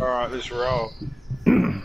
Alright, let's roll. yeah,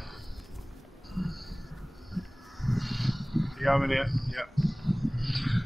I'm in it. Yep.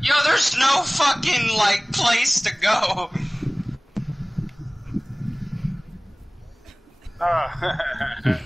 Yo, there's no fucking, like, place to go. Ah.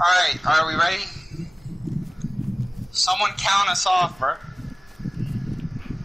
Alright, are we ready? Someone count us off, bro.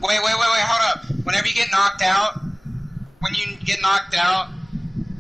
Wait, wait, wait, wait, hold up. Whenever you get knocked out, when you get knocked out,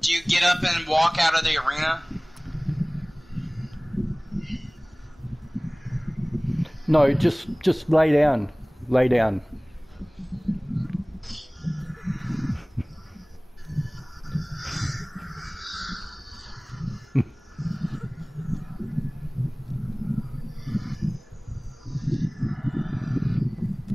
do you get up and walk out of the arena? No, just just lay down. Lay down.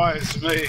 It's me.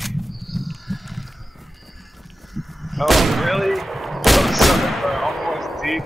Oh, really? Bro. I'm almost dead.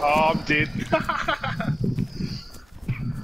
Oh, I'm dead.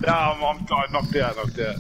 no, I'm, I'm, I knocked out, knocked out.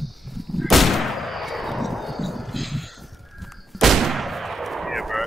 Yeah, bro.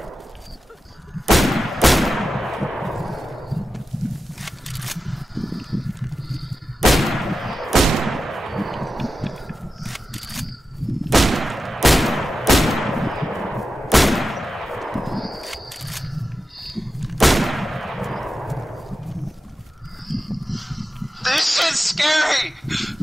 This shit's scary!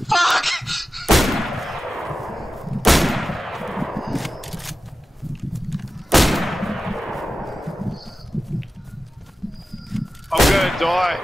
Fuck! I'm gonna die.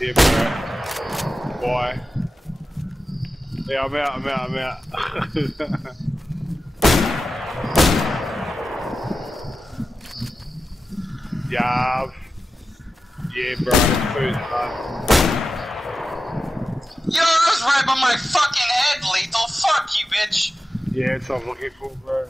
yeah, bro. Why? Yeah, I'm out, I'm out, I'm out. yeah. Yeah, bro. Food hard. Yo, that was right by my fucking head, Lethal. Fuck you, bitch. Yeah, it's what I'm looking for, bro.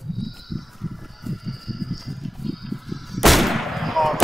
Oh.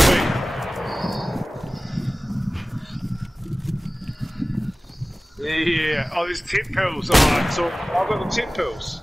Yeah, yeah. Oh, there's tip pills. Oh, Alright, so I've got the tip pills.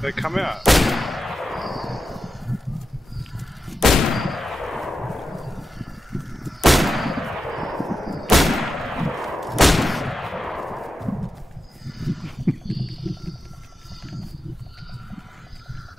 They come out.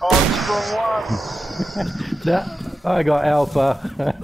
Oh, it's the wrong one. That, I got alpha.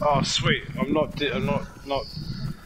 Oh, sweet. I'm not. Di- I'm not. Not.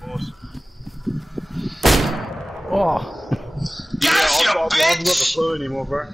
Awesome. oh, Gotcha, I've, got, I haven't got the flu anymore, bro.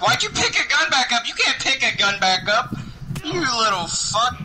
Why'd you pick a gun back up? You can't pick a gun back up. You little fuck.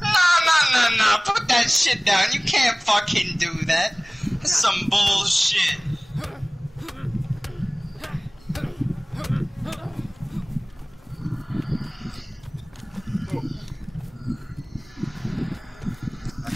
Nah, nah, nah, nah. Put that shit down. You can't fucking do that. That's some bullshit.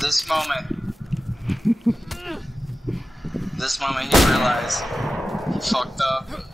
This moment, this moment he realized he fucked up.